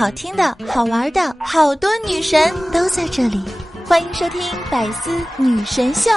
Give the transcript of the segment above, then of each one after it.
好听的、好玩的，好多女神都在这里，欢迎收听《百思女神秀》。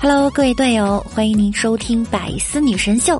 Hello，各位队友，欢迎您收听《百思女神秀》。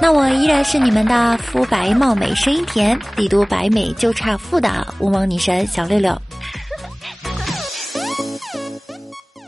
那我依然是你们的肤白貌美、声音甜、帝都白美就差富的乌蒙女神小六六。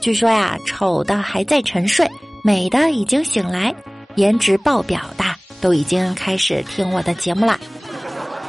据说呀，丑的还在沉睡，美的已经醒来，颜值爆表的都已经开始听我的节目啦。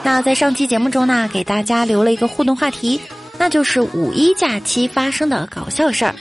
那在上期节目中呢，给大家留了一个互动话题，那就是五一假期发生的搞笑事儿。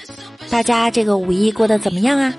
大家这个五一过得怎么样啊？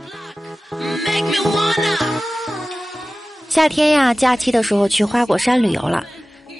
夏天呀，假期的时候去花果山旅游了。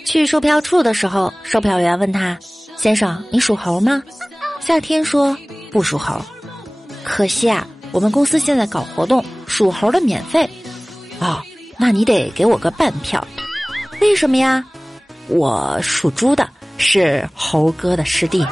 去售票处的时候，售票员问他：“先生，你属猴吗？”夏天说：“不属猴。”可惜啊，我们公司现在搞活动，属猴的免费。哦，那你得给我个半票。为什么呀？我属猪的，是猴哥的师弟。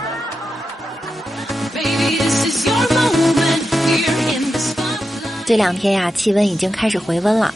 这两天呀，气温已经开始回温了。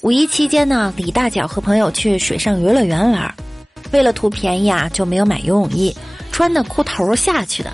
五一期间呢，李大脚和朋友去水上游乐园玩，为了图便宜啊，就没有买游泳衣，穿的裤头下去的。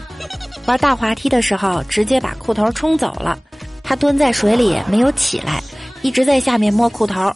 玩大滑梯的时候，直接把裤头冲走了。他蹲在水里没有起来，一直在下面摸裤头。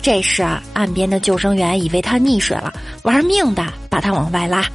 这时啊，岸边的救生员以为他溺水了，玩命的把他往外拉。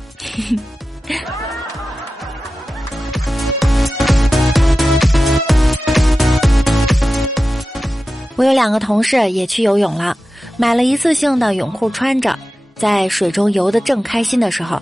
我有两个同事也去游泳了，买了一次性的泳裤穿着，在水中游的正开心的时候，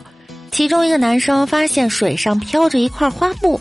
其中一个男生发现水上飘着一块花布，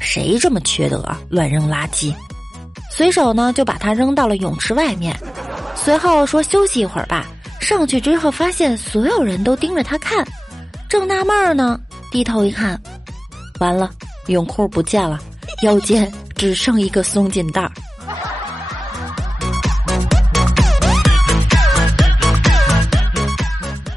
谁这么缺德，乱扔垃圾？随手呢就把它扔到了泳池外面，随后说休息一会儿吧。上去之后发现所有人都盯着他看，正纳闷呢，低头一看，完了，泳裤不见了，腰间只剩一个松紧带儿。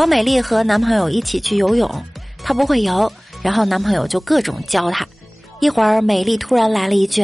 王美丽和男朋友一起去游泳，她不会游，然后男朋友就各种教她。一会儿，美丽突然来了一句：“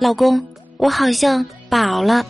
老公，我好像饱了。”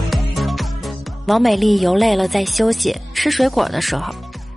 王美丽游累了，在休息吃水果的时候，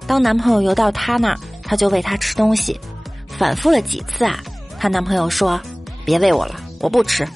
当男朋友游到她那儿，她就喂他吃东西，反复了几次啊。她男朋友说：“别喂我了，我不吃。”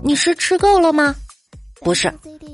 你是吃够了吗？不是。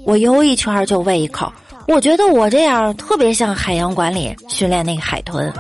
我游一圈就喂一口，我觉得我这样特别像海洋馆里训练那个海豚。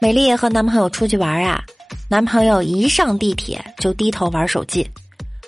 美丽和男朋友出去玩啊，男朋友一上地铁就低头玩手机，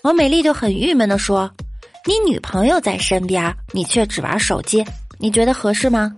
王美丽就很郁闷的说：“你女朋友在身边，你却只玩手机，你觉得合适吗？”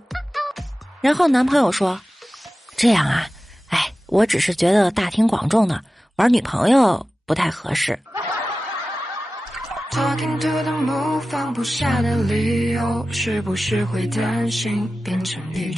然后男朋友说：“这样啊。”我只是觉得大庭广众的玩女朋友不太合适。Talking to the moon，放不下的理由，是不是会担心变成一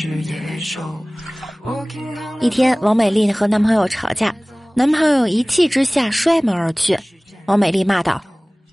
天，王美丽和男朋友吵架，男朋友一气之下摔门而去。王美丽骂道：“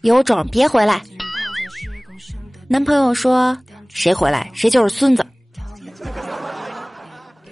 有种别回来！”男朋友说：“谁回来谁就是孙子。”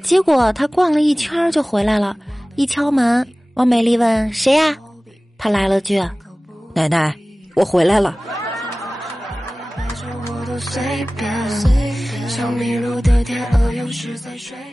结果他逛了一圈就回来了，一敲门，王美丽问谁呀？他来了句：“奶奶，我回来了。”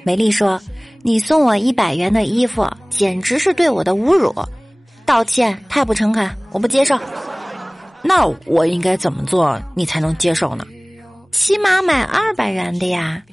美丽说：“你送我一百元的衣服，简直是对我的侮辱，道歉太不诚恳，我不接受。那我应该怎么做你才能接受呢？起码买二百元的呀。”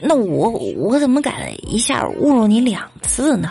那我我怎么改了一下侮辱你两次呢？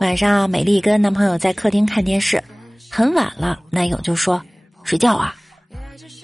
晚上，美丽跟男朋友在客厅看电视，很晚了，男友就说：“睡觉啊，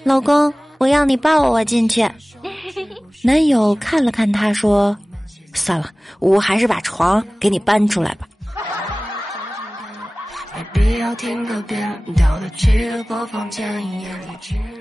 老公，我要你抱我进去。”男友看了看他，说：“算了，我还是把床给你搬出来吧。”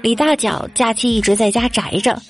李大脚假期一直在家宅着，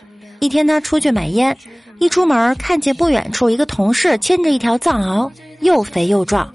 一天他出去买烟，一出门看见不远处一个同事牵着一条藏獒，又肥又壮。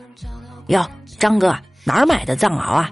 哟，张哥哪儿买的藏獒啊？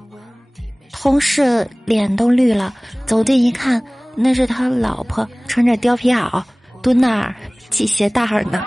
同事脸都绿了，走近一看，那是他老婆穿着貂皮袄，蹲那儿系鞋带呢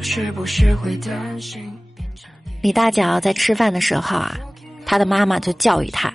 儿呢。李大脚在吃饭的时候啊，他的妈妈就教育他，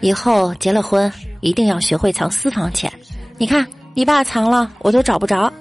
以后结了婚一定要学会藏私房钱。你看你爸藏了，我都找不着。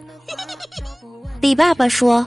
李爸爸说：“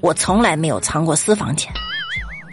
我从来没有藏过私房钱。”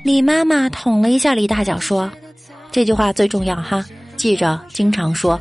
李妈妈捅了一下李大脚，说：“这句话最重要哈，记着，经常说。”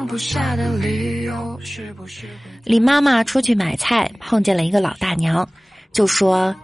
放不下的理由是不是李妈妈出去买菜，碰见了一个老大娘，就说：“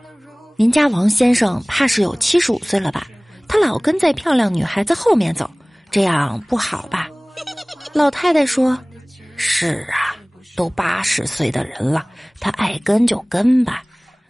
您家王先生怕是有七十五岁了吧？他老跟在漂亮女孩子后面走，这样不好吧？” 老太太说：“是啊。”都八十岁的人了，他爱跟就跟吧。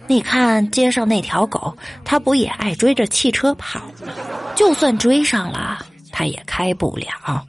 你看街上那条狗，它不也爱追着汽车跑吗？就算追上了，它也开不了。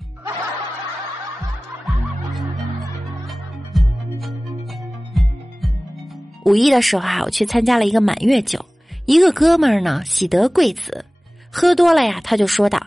五一的时候啊，我去参加了一个满月酒，一个哥们儿呢喜得贵子，喝多了呀，他就说道。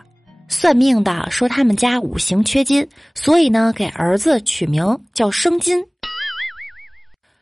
算命的说他们家五行缺金，所以呢给儿子取名叫生金。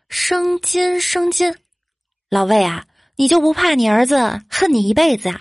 生金生金，老魏啊，你就不怕你儿子恨你一辈子啊？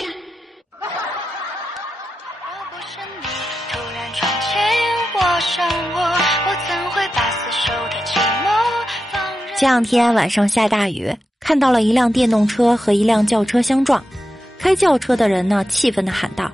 前两天晚上下大雨，看到了一辆电动车和一辆轿车相撞，开轿车的人呢气愤的喊道。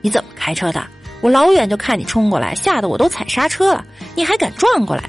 你怎么开车的？我老远就看你冲过来，吓得我都踩刹车了，你还敢撞过来？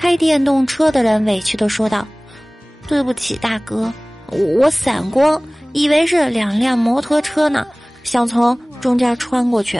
开电动车的人委屈的说道：“对不起，大哥，我散光，以为是两辆摩托车呢，想从中间穿过去。”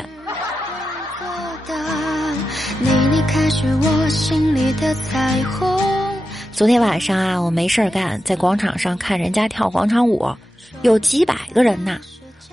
你离开时，我心里的彩虹昨天晚上啊，我没事儿干，在广场上看人家跳广场舞，有几百个人呢。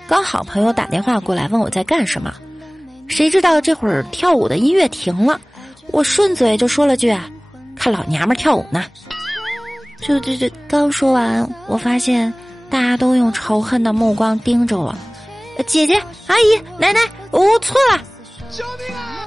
刚好朋友打电话过来问我在干什么，谁知道这会儿跳舞的音乐停了，我顺嘴就说了句：“看老娘们跳舞呢。”就就就刚说完，我发现大家都用仇恨的目光盯着我。姐姐、阿姨、奶奶，我错了！救命啊！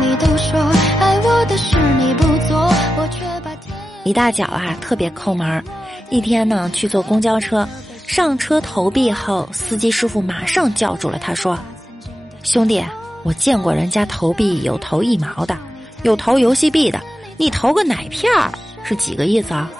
你都说爱我的事你不做，我却把天李大脚啊，特别抠门儿，一天呢去坐公交车。上车投币后，司机师傅马上叫住了他，说：“兄弟，我见过人家投币有投一毛的，有投游戏币的，你投个奶片儿是几个意思啊？”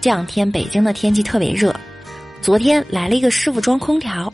这两天北京的天气特别热，昨天来了一个师傅装空调，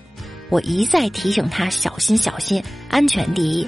我一再提醒他小心小心，安全第一，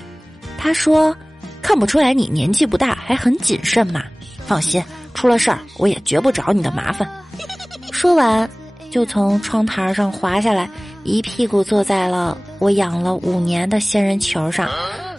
他说。看不出来你年纪不大，还很谨慎嘛。放心，出了事儿我也绝不找你的麻烦。说完，就从窗台上滑下来，一屁股坐在了我养了五年的仙人球上。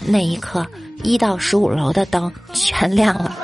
那一刻，一到十五楼的灯全亮了。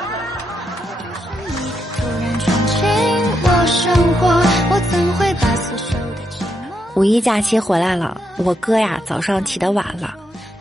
一假期回来了，我哥呀早上起得晚了。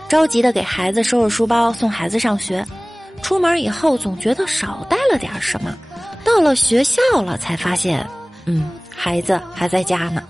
着急的给孩子收拾书包，送孩子上学。出门以后总觉得少带了点什么，到了学校了才发现，嗯，孩子还在家呢。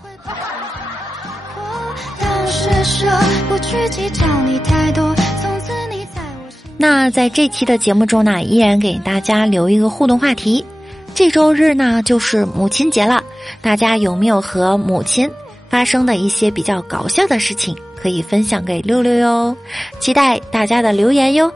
那在这期的节目中呢，依然给大家留一个互动话题。这周日呢就是母亲节了，大家有没有和母亲发生的一些比较搞笑的事情？可以分享给六六哟，期待大家的留言哟。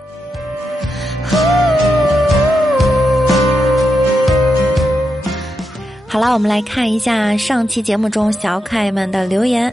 好了，我们来看一下上期节目中小可爱们的留言。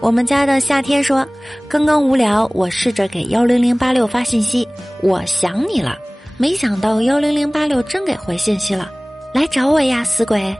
我们家的夏天说：“刚刚无聊，我试着给幺零零八六发信息，我想你了。没想到幺零零八六真给回信息了，来找我呀，死鬼！”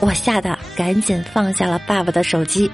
我吓得赶紧放下了爸爸的手机。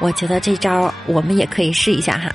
我觉得这招我们也可以试一下哈。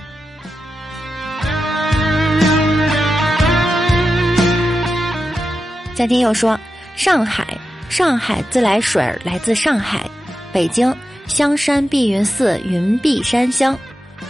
夏天又说：“上海，上海自来水来自上海。北京，香山碧云寺云碧山香。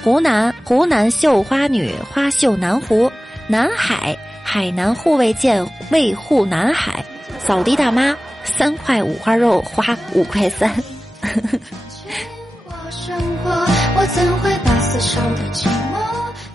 湖南，湖南绣花女花绣南湖。南海，海南护卫舰卫护南海。扫地大妈，三块五花肉花五块三。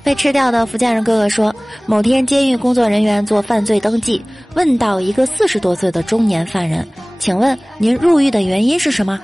被吃掉的福建人哥哥说：某天监狱工作人员做犯罪登记，问到一个四十多岁的中年犯人：“请问您入狱的原因是什么？”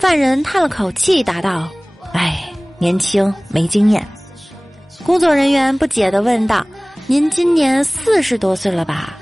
犯人叹了口气，答道：“哎，年轻没经验。”工作人员不解地问道：“您今年四十多岁了吧？”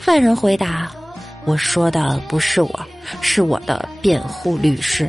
犯人回答：“我说的不是我，是我的辩护律师。”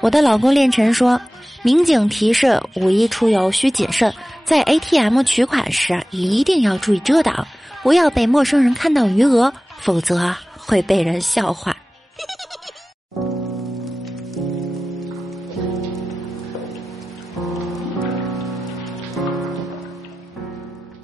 我的老公练晨说：“民警提示，五一出游需谨慎，在 ATM 取款时一定要注意遮挡，不要被陌生人看到余额，否则会被人笑话。”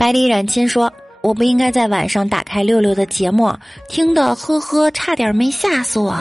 百里染青说：“我不应该在晚上打开六六的节目，听的呵呵，差点没吓死我。”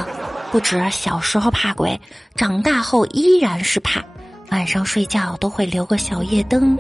不止小时候怕鬼，长大后依然是怕。晚上睡觉都会留个小夜灯。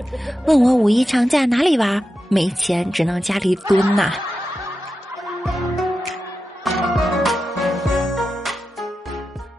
问我五一长假哪里玩？没钱，只能家里蹲呐。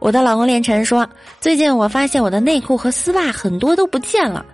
我的老公练晨说，最近我发现我的内裤和丝袜很多都不见了。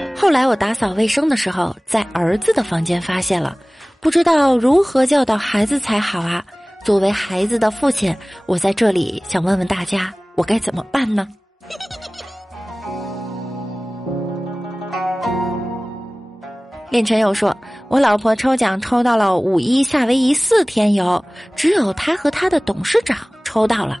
后来我打扫卫生的时候，在儿子的房间发现了，不知道如何教导孩子才好啊。作为孩子的父亲，我在这里想问问大家，我该怎么办呢？练晨又说：“我老婆抽奖抽到了五一夏威夷四天游，只有她和她的董事长抽到了，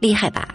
厉害吧？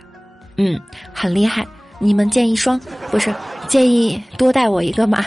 嗯，很厉害。你们建议双不是建议多带我一个嘛？”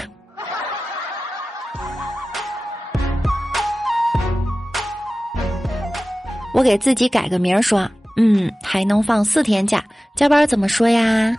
我给自己改个名儿，说，嗯，还能放四天假，加班怎么说呀？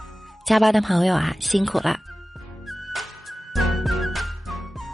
加班的朋友啊，辛苦了。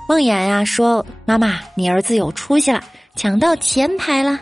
梦魇呀说，妈妈，你儿子有出息了，抢到前排了，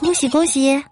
恭喜恭喜。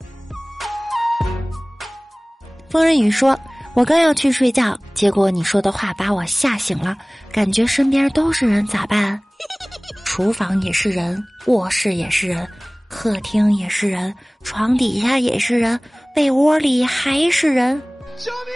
风人雨说，我刚要去睡觉，结果你说的话把我吓醒了，感觉身边都是人，咋办？厨房也是人，卧室也是人。客厅也是人，床底下也是人，被窝里还是人。救命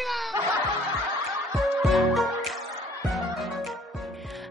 啊！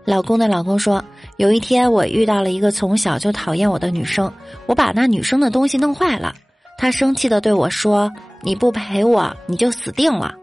老公的老公说，有一天我遇到了一个从小就讨厌我的女生，我把那女生的东西弄坏了，她生气的对我说：“你不陪我，你就死定了。”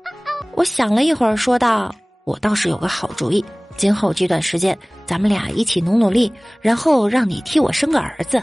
我想了一会儿，说道：“我倒是有个好主意。”今后这段时间，咱们俩一起努努力，然后让你替我生个儿子，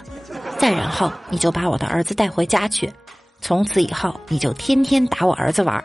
再然后你就把我的儿子带回家去，从此以后你就天天打我儿子玩儿，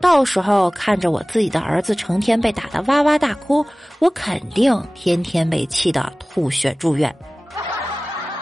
到时候看着我自己的儿子成天被打得哇哇大哭，我肯定天天被气得吐血住院。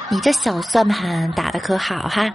你这小算盘打得可好哈？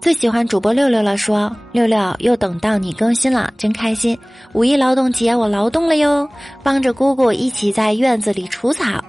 最喜欢主播六六了，说六六又等到你更新了，真开心！五一劳动节我劳动了哟，帮着姑姑一起在院子里除草。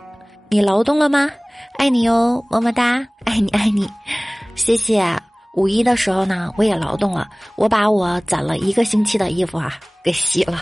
你劳动了吗？爱你哟，么么哒，爱你爱你，谢谢。五一的时候呢，我也劳动了，我把我攒了一个星期的衣服啊给洗了。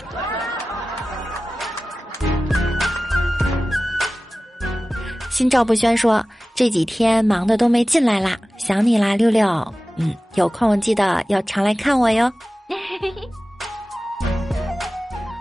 心照不宣说这几天忙的都没进来啦，想你啦，六六。嗯，有空记得要常来看我哟。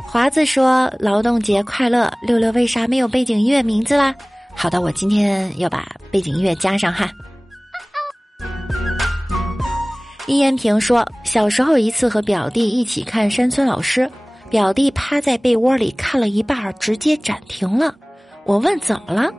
华子说：“劳动节快乐！”六六为啥没有背景音乐名字啦？好的，我今天要把背景音乐加上哈。易延平说：“小时候一次和表弟一起看山村老师，表弟趴在被窝里看了一半，直接暂停了。我问怎么了，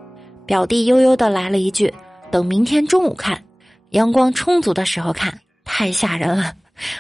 表弟悠悠的来了一句：‘等明天中午看。’”阳光充足的时候看，太吓人了，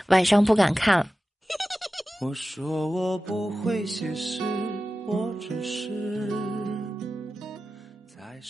晚上不敢看了。我说我不会写诗，我只是。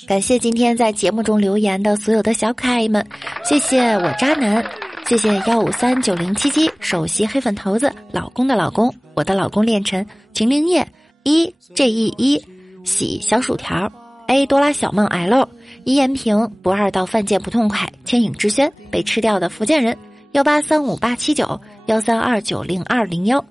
感谢今天在节目中留言的所有的小可爱们，谢谢我渣男，谢谢幺五三九零七七首席黑粉头子老公的老公，我的老公练成秦灵叶一 J E 一喜小薯条 A 多拉小梦 L 一言平不二到犯贱不痛快牵引之轩被吃掉的福建人幺八三五八七九幺三二九零二零幺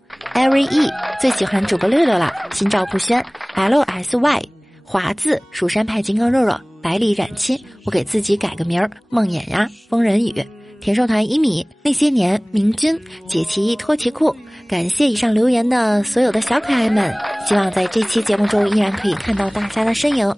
Every E 最喜欢主播六六了，心照不宣 L S Y 华字蜀山派金刚肉肉百里染青，我给自己改个名儿梦魇呀疯人雨。田寿团一米，那些年明君解其衣脱其裤，感谢以上留言的所有的小可爱们，希望在这期节目中依然可以看到大家的身影。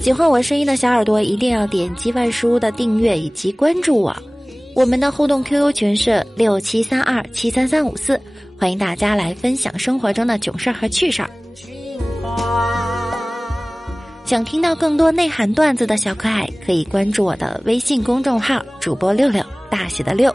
喜欢我声音的小耳朵一定要点击万事屋的订阅以及关注我，我们的互动 QQ 群是六七三二七三三五四，欢迎大家来分享生活中的囧事儿和趣事儿。想听到更多内涵段子的小可爱，可以关注我的微信公众号“主播六六”，大写的六。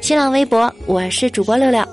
新浪微博我是主播六六，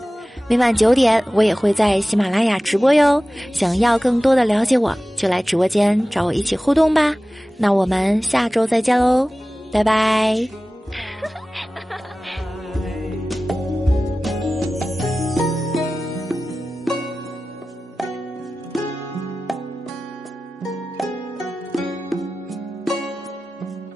每晚九点我也会在喜马拉雅直播哟。想要更多的了解我，就来直播间找我一起互动吧。那我们下周再见喽，拜拜。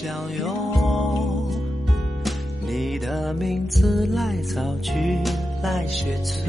相拥，你的名字来造句，来写词，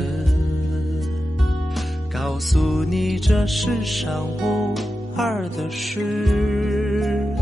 告诉你这世上无二的事，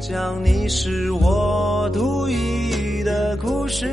讲你是我独一的故事，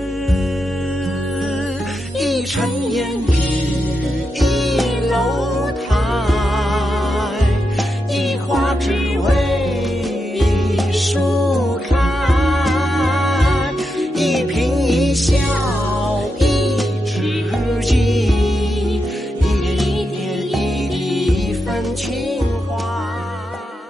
一尘烟雨